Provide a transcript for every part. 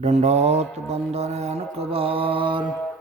ਡੰਡੋਤ ਬੰਦਨ ਅਨਕ ਬਾਰ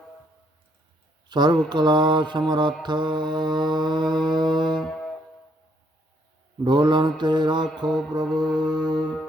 ਕਲਾ ਸਮਰੱਥ। ਢੋਲਣ ਤੇ ਰਾਖੋ ਪ੍ਰਭੂ।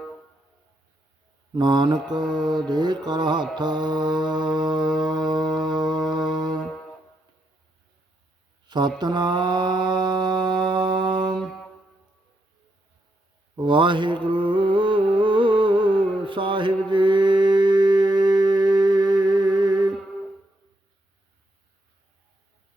ਨਾਨਕ ਦੇ ਕਰ ਹੱਥ। ਸਤਨਾਮ। ਵਾਹਿਗੁਰੂ ਸਾਹਿਬ ਜੀ।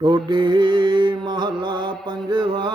ਟੋਡੀ ਮਹਲਾ ਪੰਜਵਾ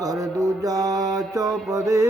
ਕਰ ਦੂਜਾ ਚੌਪਦੇ।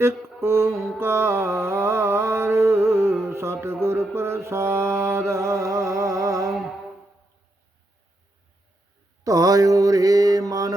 ਇੱਕ ਓੰਕਾਰ ਸਤਿਗੁਰ ਪ੍ਰਸਾਦ। ਤਾਇਓ ਰੇ ਮਨ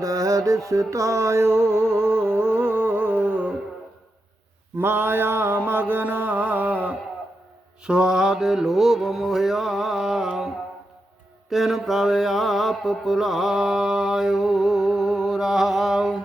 ਦਹਿ ਦਿਸ ਤਾਇਓ। ਮਾਇਆ ਮਗਨਾ ਸਵਾਦ ਲੋਭ ਮੋਹਿਆ, ਤਿਨ ਪ੍ਰਭ ਆਪ ਭੁਲਾਇਓ ਰਹਾਉ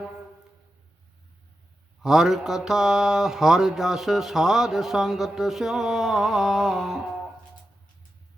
ਹਰ ਕਥਾ, ਹਰ ਜਸ ਸਾਧ ਸੰਗਤ ਸਿਓ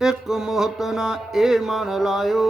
ਇਕ ਮੋਹਤ ਨਾ ਇਹ ਮਨ ਲਾਇਓ।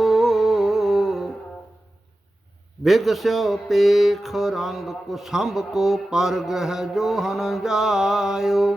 ਬਿਗਸਿਓ ਪੇਖ ਰੰਗ ਕੋ ਸੰਭ ਕੋ ਪਰ ਗ੍ਰਹਿ ਜੋ ਹਨ ਜਾਇਓ।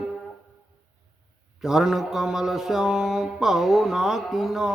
ਚਰਨ ਕਮਲ ਸਿਉ, ਭਾਉ ਨਾ ਕੀਨੋ।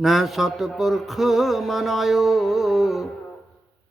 ਨੈ ਸਤਪੁਰਖ ਮਨਾਇਓ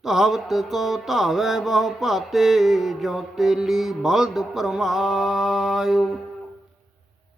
ਧਾਵਤ ਕੋ ਧਾਵੈ ਬਹੁ ਭਾਤੇ, ਜੋ ਤੇਲੀ ਬਲਦ ਪਰਮਾਇਓ।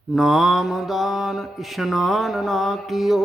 ਨਾਮ ਦਾਨ ਇਸ਼ਨਾਨ ਨਾ ਕੀਓ,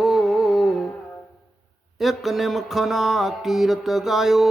ਇਕ ਨਿਮਖ ਨਾ ਕੀਰਤ ਗਾਇਓ।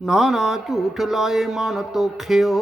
ਨਾਨਾ ਝੂਠ ਲਾਏ ਮਨ ਤੋਖਿਓ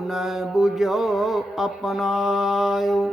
ਨੈ 부ਝੋ ਆਪਨਾਇਓ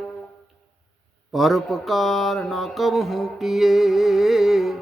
ਪਰਉਪਕਾਰ ਨਾ ਕਬਹੂ ਕੀਏ।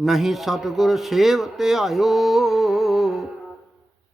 ਨਹੀਂ ਸਤਗੁਰ ਸੇਵ ਧਿਆਇਓ।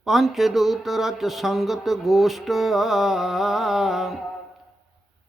ਪੰਚ ਦੂਤ ਰਚ ਸੰਗਤ ਗੋਸ਼ਟ।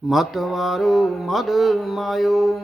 ਮਤ ਵਾਰੋ ਮਦ ਮਾਇਓ।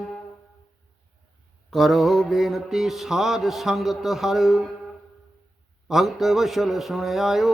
ਕਰੋ ਬੇਨਤੀ ਸਾਧ ਸੰਗਤ ਹਰ ਭਗਤ ਵਸ਼ਲ ਸੁਣਿਆਇਓ।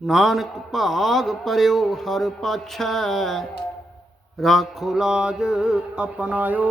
ਨਾਨਕ ਭਾਗ ਪਰਿਓ ਹਰ ਪਾਛੈ। ਰਾਖੋ ਲਾਜ ਅਪਨਾਇਓ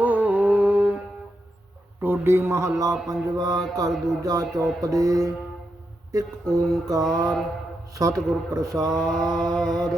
ਟੋਡੀ ਮਹੱਲਾ ਪੰਜਵਾ ਕਰ ਦੂਜਾ ਚੌਪਦੇ ਇੱਕ ਓੰਕਾਰ ਸਤਿਗੁਰ ਪ੍ਰਸਾਦ।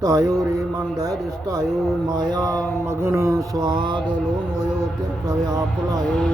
ਧਾਇਓ ਰੇ ਮਨ ਦਹਿ ਦਿਸ ਧਾਇਓ ਮਾਇਆ ਮਗਨ ਸਵਾਦ ਲੋ ਮੋਇਓ ਤਿਨ ਪ੍ਰਭ ਭੁਲਾਇਓ